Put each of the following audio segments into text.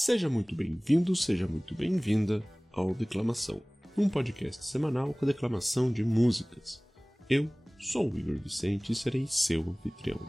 Seja muito bem-vindo, seja muito bem-vinda ao Declamação, um podcast semanal com a declamação de músicas. Eu sou o Igor Vicente e serei seu anfitrião.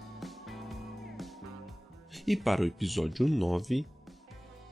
E para o episódio 9,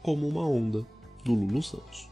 Como uma Onda, do Lulu Santos.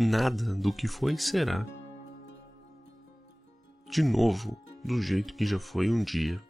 Nada do que foi será. De novo, do jeito que já foi um dia.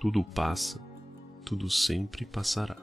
Tudo passa, tudo sempre passará.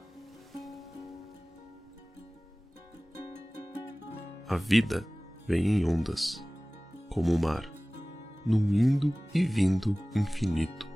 A vida vem em ondas, como o mar, num indo e vindo infinito.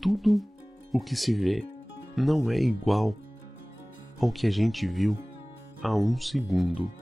Tudo o que se vê não é igual ao que a gente viu há um segundo.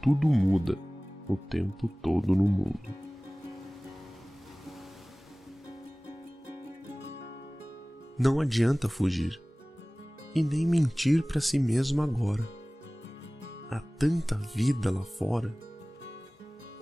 Tudo muda o tempo todo no mundo. Não adianta fugir e nem mentir para si mesmo agora. Há tanta vida lá fora,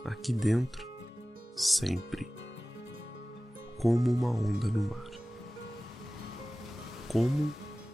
aqui dentro, sempre, como uma onda no mar. Como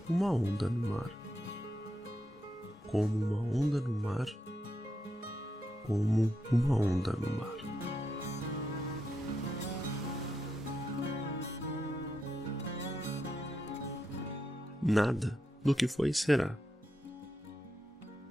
uma onda no mar como uma onda no mar, como uma onda no mar. Nada do que foi será.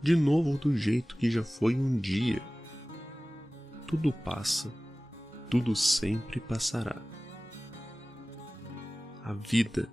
De novo do jeito que já foi um dia. Tudo passa, tudo sempre passará. A vida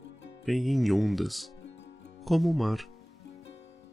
vem em ondas, como o mar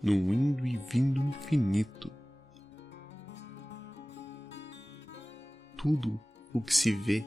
num indo e vindo infinito. Tudo o que se vê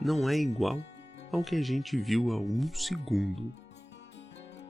não é igual ao que a gente viu há um segundo.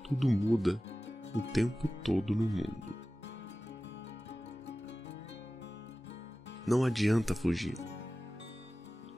Tudo muda o tempo todo no mundo. Não adianta fugir,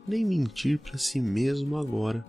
nem mentir para si mesmo agora.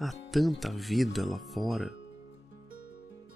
Há tanta vida lá fora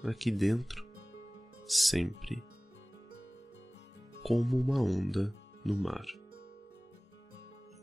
aqui dentro, sempre, como uma onda no mar.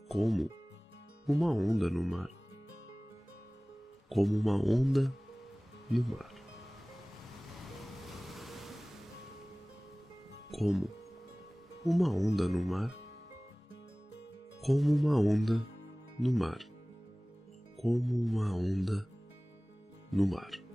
Como uma onda no mar. Como uma onda no mar. Como uma onda no mar. Como uma onda no mar. Como uma onda no mar.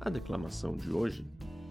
A declamação de hoje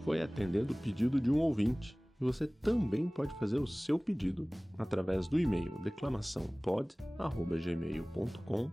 foi atendendo o pedido de um ouvinte. E você também pode fazer o seu pedido através do e-mail declamaçãopod@gmail.com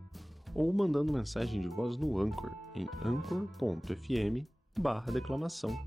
ou mandando mensagem de voz no Anchor em anchor.fm/declamação.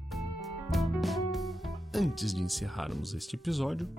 Antes de encerrarmos este episódio,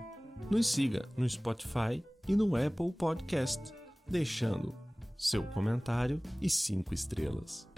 nos siga no Spotify e no Apple Podcast, deixando seu comentário e cinco estrelas.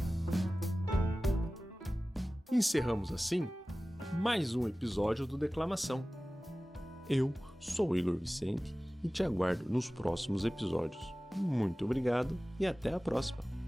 Encerramos assim mais um episódio do Declamação. Eu sou Igor Vicente e te aguardo nos próximos episódios. Muito obrigado e até a próxima!